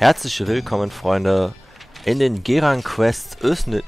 Herzlich willkommen, Freunde, in den Geran Quest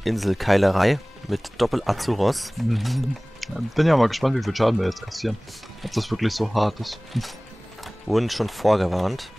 Insel Keilerei mit Doppel Azuros. Mhm. Bin ja mal gespannt, wie viel Schaden wir jetzt kassieren. Ob das wirklich so hart ist. Wurden schon vorgewarnt.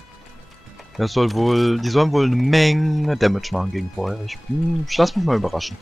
Ja, soll wohl, die sollen wohl eine Menge Damage machen gegen Feuer. Ich, hm, ich lass mich mal überraschen.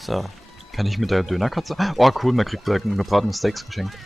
So. Kann ich mit der Dönerkatze? Oh cool, man kriegt gleich ein gebratenes Steaks geschenkt.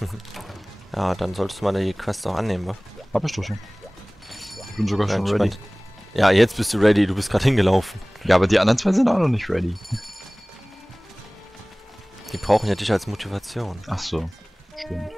ja, dann solltest du mal die Quest auch annehmen, wa? Hab ich doch schon. Ich bin sogar schon ready. Ja, jetzt bist du ready, du bist gerade hingelaufen. Ja, aber die anderen zwei sind auch noch nicht ready. Die brauchen ja dich als Motivation. Ach so, stimmt.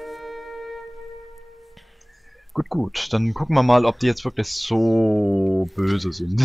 Gut, gut. Dann gucken wir mal, ob die jetzt wirklich so böse sind.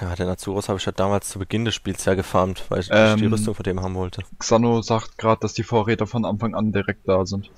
Ja, den Azuros habe ich ja damals zu Beginn des Spiels ja gefarmt, weil ich ähm, die Rüstung von dem haben wollte. Xano sagt gerade, dass die Vorräte von Anfang an direkt da sind.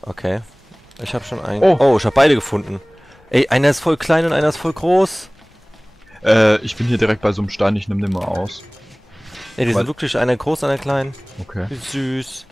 Okay. Ich habe schon einen. Oh, oh ich habe beide gefunden. Ey, einer ist voll klein und einer ist voll groß. Äh, ich bin hier direkt bei so einem Stein, ich nehme den mal aus. Ey, die Weil sind wirklich einer groß, einer klein. Okay. Süß.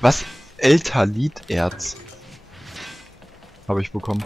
Was? Eltaliterz. Habe ich bekommen.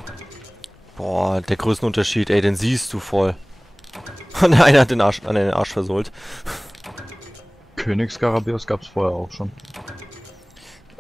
Boah, der Größenunterschied, ey, den siehst du voll. Und einer hat den Arsch, an den Arsch versohlt. Königsgarabios gab's vorher auch schon.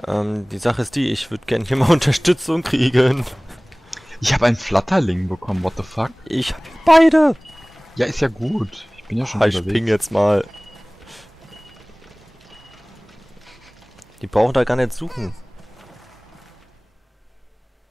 Ähm, die Sache ist die, ich würde gerne hier mal Unterstützung kriegen. Ich habe einen Flatterling bekommen, what the fuck? Ich hab beide! Ja, ist ja gut. Ich bin ja schon ah, Ich ping jetzt mal. Die brauchen da gar nicht suchen.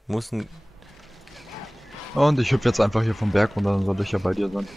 Muss ein... Und ich hüpfe jetzt einfach hier vom Berg runter, dann sollte ich ja bei dir sein.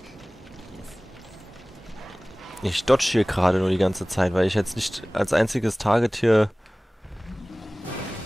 Ich dodge hier gerade nur die ganze Zeit, weil ich jetzt nicht als einziges Target hier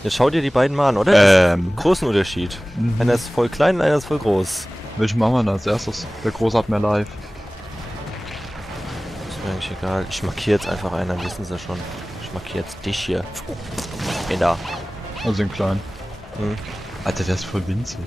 Jetzt schau dir die beiden mal an, oder? Ähm. Großen Unterschied. Mhm. Einer ist voll klein und einer ist voll groß. Welchen machen wir denn als erstes? Der Große hat mehr Live. Ist mir eigentlich egal. Ich markiere jetzt einfach einen, dann wissen sie schon. Ich markiere jetzt dich hier. Geh da. Also den kleinen. Mhm. Alter, der ist voll winzig.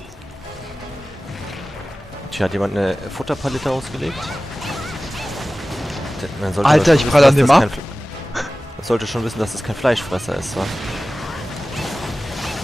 Hier hat jemand eine Futterpalette ausgelegt. Alter, ich prall an dem ab. Man sollte schon wissen, dass das kein Fleischfresser ist, wa?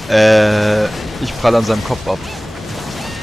Äh, ich prall an seinem Kopf ab.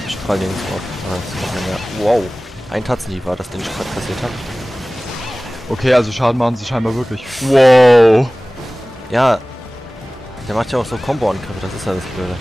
Ich prall den ab. Ah, wow. Ein Tatzenhieb war das, den ich gerade kassiert habe. Okay, also Schaden machen sie scheinbar wirklich. Wow. Ja. Der macht ja auch so Combo-Angriffe, das ist ja das Blöde.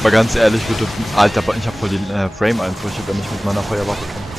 Aber ganz ehrlich, dürfen... Alter, ich habe voll die äh, Frame-Einbrüche, wenn ich mit meiner Feuerwaffe komme.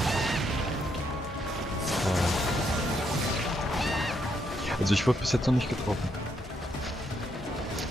Also ich wurde bis jetzt noch nicht getroffen.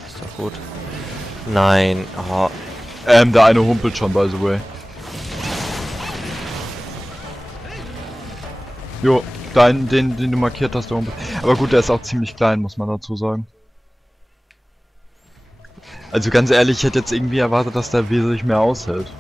Ist doch gut. Nein. Oh. Ähm, der eine humpelt schon, by the way. Jo, dein, den, den du markiert hast, der humpelt. Aber gut, der ist auch ziemlich klein, muss man dazu sagen. Also ganz ehrlich, ich hätte jetzt irgendwie erwartet, dass der wesentlich mehr aushält.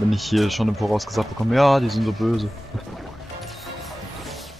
Wenn ich hier schon im Voraus gesagt bekomme, ja, die sind so böse.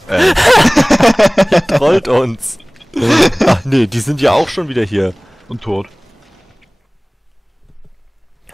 Äh. trollt uns. Ach nee, die sind ja auch schon wieder hier. Und tot.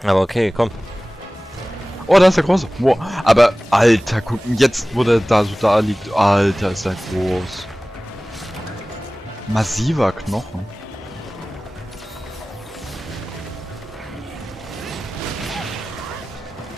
Aber okay, komm. Oh, da ist der große. Wow. Aber, Alter, guck, jetzt, wo der da so da liegt. Alter, ist der groß. Massiver Knochen.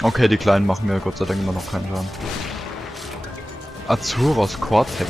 Okay, die Kleinen machen mir Gott sei Dank immer noch keinen Schaden. Azuros Cortex.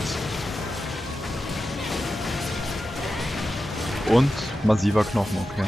Und massiver Knochen, okay.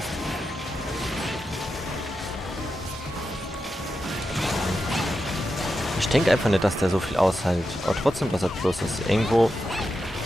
Ich denke einfach nicht, dass der so viel aushält. Aber trotzdem, dass er plus ist. Irgendwo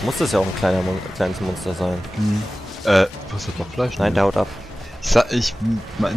muss das ja auch ein kleiner Mon kleines Monster sein. Hm. Äh, was hat noch Fleisch? Nein, der haut ab. Ich sag, ich,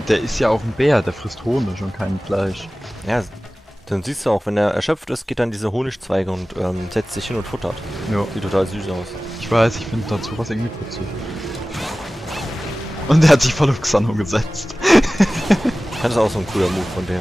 der ist ja auch ein Bär, der frisst Honig und kein Fleisch. Ja, dann siehst du auch, wenn er erschöpft ist, geht dann diese Honigzweige und ähm, setzt sich hin und futtert. Ja. Sieht total süß aus. Ich weiß, ich finde dazu was irgendwie putzig. Und er hat sich voll auf Xano gesetzt. das ist auch so ein cooler Move von dem.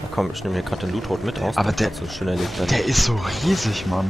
Na komm, ich nehme hier gerade den Loot mit aus. Aber der, so schön erlebt der ist so riesig, Mann.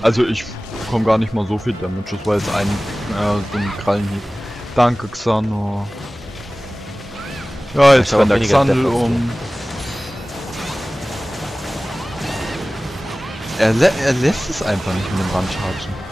Also ich bekomme gar nicht mal so viel Damage. Das war jetzt ein, äh, so ein Krallenhieb. Danke, Xano. Ja, jetzt rennt der Xandel um. Er, er lässt es einfach nicht mit dem Rand chargen.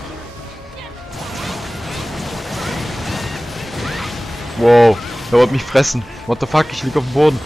Wow, der wollte mich fressen. What the fuck, ich lieg auf dem Boden.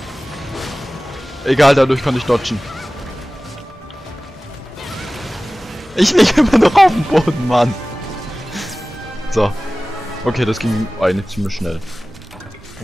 Egal, dadurch konnte ich dodgen. Ich lieg immer noch auf dem Boden, Mann. So. Okay, das ging eigentlich ziemlich schnell.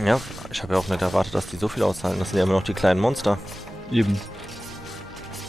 Ja, ich habe ja auch nicht erwartet, dass die so viel aushalten. Das sind ja immer noch die kleinen Monster. Eben.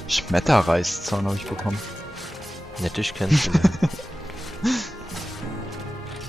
Schmetterreißzahn habe ich bekommen. Nicht dich kennst du.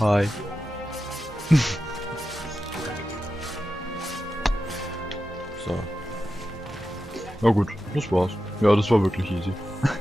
Hi. Na gut, das war's. Ja, das war wirklich easy.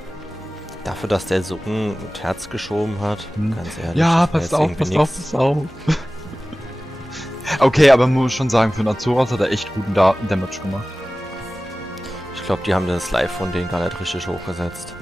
Dafür, dass der so ein Herz geschoben hat, Hm. ganz ehrlich. Ja, passt auf, passt auf, passt auf. okay, aber man muss schon sagen, für einen Azoras hat er echt guten da Damage gemacht. Ich glaube, die haben das Live von denen gar nicht richtig hochgesetzt.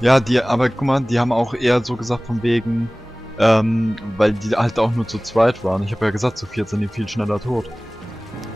Ja, die, aber guck mal, die haben auch eher so gesagt von wegen, ähm, weil die halt auch nur zu zweit waren. Ich habe ja gesagt, zu viert sind die viel schneller tot.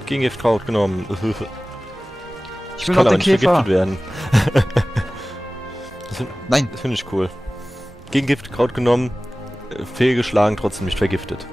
Gegen Giftkraut genommen. Ich Ich will kann noch aber den nicht Käfer. vergiftet werden. das finde Nein, find ich cool. Gegen Giftkraut genommen, äh, fehlgeschlagen, trotzdem nicht vergiftet.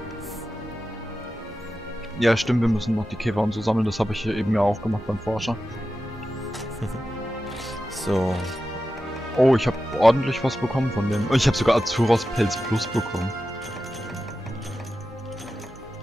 ja stimmt, wir müssen noch die Käfer und so sammeln. Das habe ich eben ja auch gemacht beim Forscher. So. Oh, ich habe ordentlich was bekommen von dem. Oh, Ich habe sogar Azuros Pelz Plus bekommen.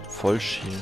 Vollschien.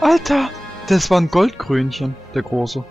Alter, das war ein Goldkrönchen, der große.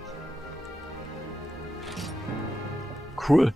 Cool.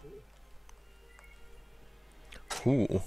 Uh.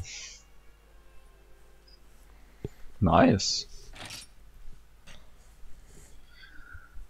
Nice.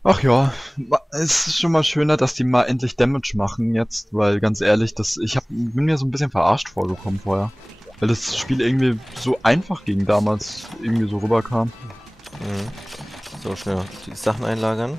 Ach ja, es ist schon mal schöner, dass die mal endlich Damage machen jetzt, weil ganz ehrlich, das ich hab, bin mir so ein bisschen verarscht vorgekommen vorher. Weil das Spiel irgendwie so einfach ging damals, irgendwie so rüberkam. Mhm. So, schnell die Sachen einlagern.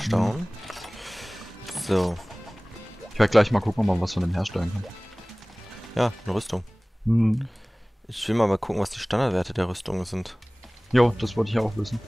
Stauen. So. Ich werde gleich mal gucken, ob man was von dem herstellen kann. Ja, eine Rüstung. Hm. Ich will mal, mal gucken, was die Standardwerte der Rüstung sind. Jo, das wollte ich auch wissen.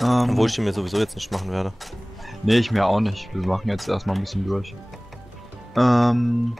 Ähm, Obwohl ich die mir sowieso jetzt nicht machen werde. Nee, ich mir auch nicht. Wir machen jetzt erstmal ein bisschen durch. Ähm,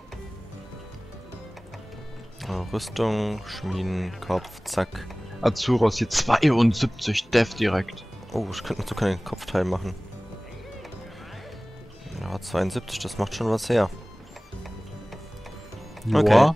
Äh, Rüstung, Schmieden, Kopf, zack. Azuros hier 72 Dev direkt. Oh, ich könnte noch so keinen Kopfteil machen. Ja, 72, das macht schon was her. Okay. Joa.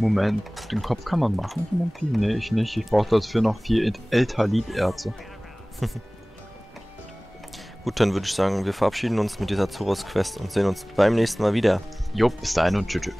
Moment, den Kopf kann man machen von dem Vieh? Nee, ich nicht. Ich brauche dafür noch vier El- Eltalit-Erze. Gut, dann würde ich sagen, wir verabschieden uns mit dieser Zuros-Quest und sehen uns beim nächsten Mal wieder. Jo, bis dahin und tschüss.